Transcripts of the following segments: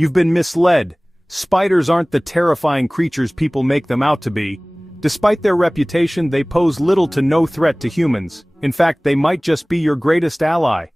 You've been misled. Spiders aren't the terrifying creatures people make them out to be. Despite their reputation, they pose little to no threat to humans. In fact, they might just be your greatest ally.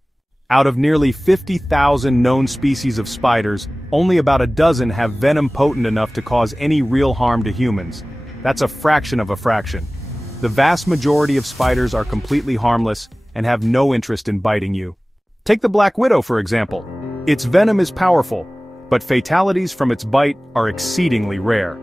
Out of nearly 50,000 known species of spiders, only about a dozen have venom potent enough to cause any real harm to humans. That's a fraction of a fraction. The vast majority of spiders are completely harmless and have no interest in biting you. Take the black widow for example. Its venom is powerful, but fatalities from its bite are exceedingly rare.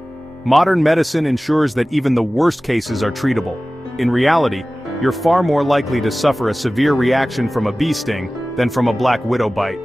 Modern medicine ensures that even the worst cases are treatable. In reality, you're far more likely to suffer a severe reaction from a bee sting than from a black widow bite.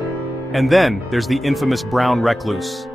And then, there's the infamous brown recluse.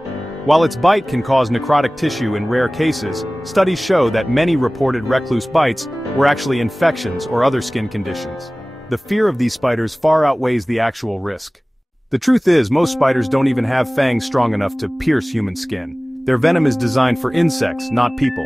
While its bite can cause necrotic tissue in rare cases, studies show that many reported recluse bites were actually infections or other skin conditions. The fear of these spiders far outweighs the actual risk. The truth is, most spiders don't even have fangs strong enough to pierce human skin. Their venom is designed for insects, not people.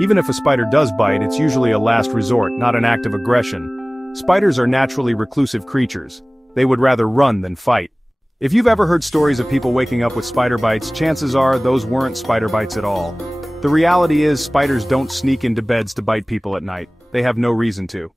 Even if a spider does bite, it's usually a last resort, not an act of aggression. Spiders are naturally reclusive creatures. They would rather run than fight. If you've ever heard stories of people waking up with spider bites, chances are those weren't spider bites at all. The reality is spiders don't sneak into beds to bite people at night. They have no reason to.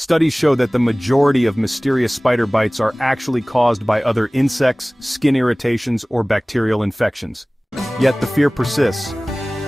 Studies show that the majority of mysterious spider bites are actually caused by other insects, skin irritations, or bacterial infections. Yet the fear persists.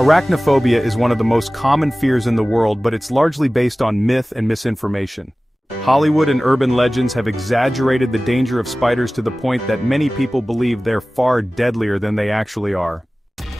Arachnophobia is one of the most common fears in the world but it's largely based on myth and misinformation. Hollywood and urban legends have exaggerated the danger of spiders to the point that many people believe they're far deadlier than they actually are.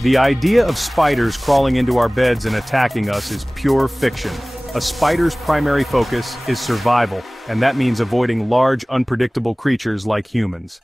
The idea of spiders crawling into our beds and attacking us is pure fiction. A spider's primary focus is survival, and that means avoiding large unpredictable creatures like humans.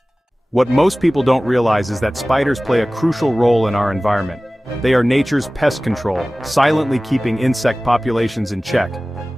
What most people don't realize is that spiders play a crucial role in our environment. They are nature's pest control, silently keeping insect populations in check.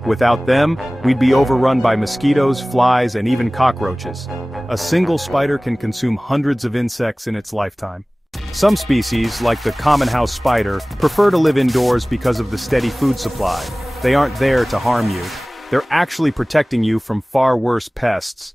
Without them, we'd be overrun by mosquitoes, flies, and even cockroaches. A single spider can consume hundreds of insects in its lifetime. Some species, like the common house spider, prefer to live indoors because of the steady food supply. They aren't there to harm you. They're actually protecting you from far worse pests.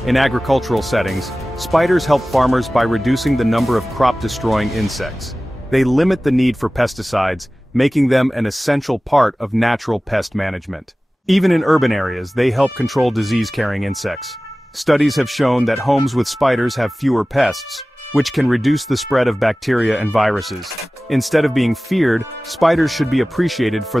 In agricultural settings, spiders help farmers by reducing the number of crop-destroying insects. They limit the need for pesticides, making them an essential part of natural pest management. Even in urban areas, they help control disease-carrying insects. Studies have shown that homes with spiders have fewer pests, which can reduce the spread of bacteria and viruses. Instead of being feared, spiders should be appreciated for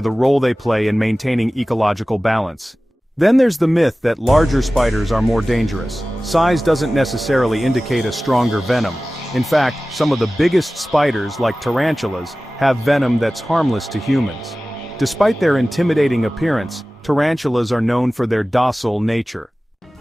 the role they play in maintaining ecological balance. Then there's the myth that larger spiders are more dangerous. Size doesn't necessarily indicate a stronger venom. In fact, some of the biggest spiders, like tarantulas, have venom that's harmless to humans. Despite their intimidating appearance, tarantulas are known for their docile nature.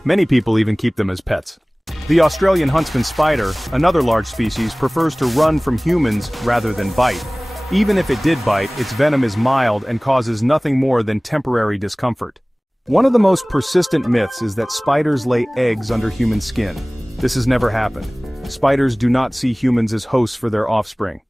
Many people even keep them as pets. The Australian huntsman spider, another large species, prefers to run from humans rather than bite. Even if it did bite, its venom is mild and causes nothing more than temporary discomfort. One of the most persistent myths is that spiders lay eggs under human skin. This has never happened. Spiders do not see humans as hosts for their offspring.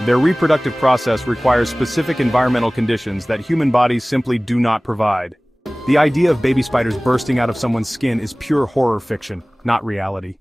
Their reproductive process requires specific environmental conditions that human bodies simply do not provide. The idea of baby spiders bursting out of someone's skin is pure horror fiction, not reality.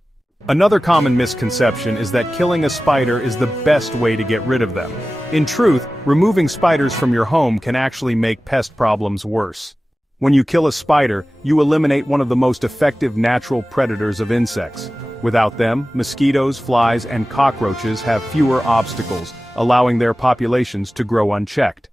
Another common misconception is that killing a spider is the best way to get rid of them. In truth, removing spiders from your home can actually make pest problems worse. When you kill a spider, you eliminate one of the most effective natural predators of insects. Without them, mosquitoes, flies, and cockroaches have fewer obstacles, allowing their populations to grow unchecked.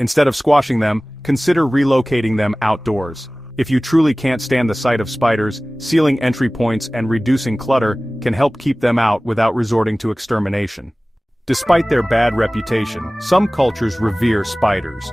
Instead of squashing them, consider relocating them outdoors. If you truly can't stand the sight of spiders, sealing entry points and reducing clutter can help keep them out without resorting to extermination. Despite their bad reputation, some cultures revere spiders.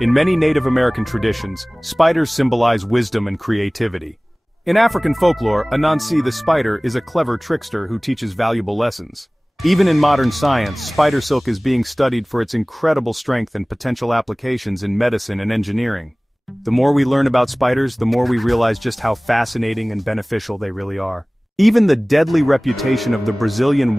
In many Native American traditions, spiders symbolize wisdom and creativity. In African folklore, Anansi the spider is a clever trickster who teaches valuable lessons. Even in modern science, spider silk is being studied for its incredible strength and potential applications in medicine and engineering. The more we learn about spiders, the more we realize just how fascinating and beneficial they really are. Even the deadly reputation of the Brazilian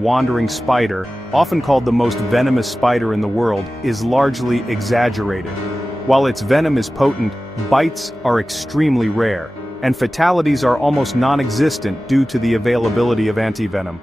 wandering spider, often called the most venomous spider in the world, is largely exaggerated. While its venom is potent, bites are extremely rare, and fatalities are almost non-existent due to the availability of antivenom.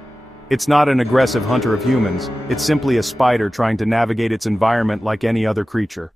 It's not an aggressive hunter of humans, it's simply a spider trying to navigate its environment like any other creature.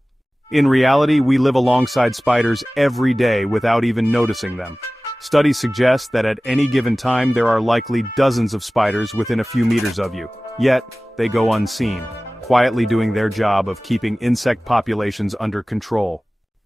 In reality, we live alongside spiders every day without even noticing them. Studies suggest that at any given time there are likely dozens of spiders within a few meters of you. Yet, they go unseen, quietly doing their job of keeping insect populations under control.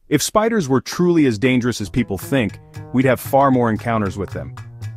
If spiders were truly as dangerous as people think, we'd have far more encounters with them.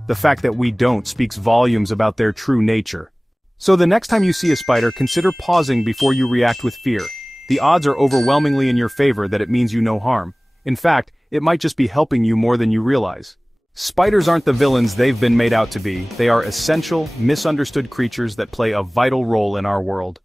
The fact that we don't speaks volumes about their true nature. So the next time you see a spider consider pausing before you react with fear. The odds are overwhelmingly in your favor that it means you no harm. In fact, it might just be helping you more than you realize. Spiders aren't the villains they've been made out to be, they are essential, misunderstood creatures that play a vital role in our world.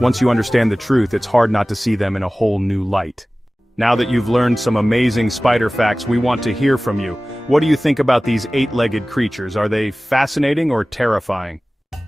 Once you understand the truth it's hard not to see them in a whole new light. Now that you've learned some amazing spider facts we want to hear from you. What do you think about these eight-legged creatures? Are they fascinating or terrifying?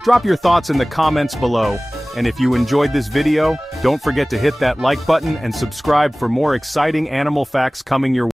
Drop your thoughts in the comments below, and if you enjoyed this video, don't forget to hit that like button and subscribe for more exciting animal facts coming your way.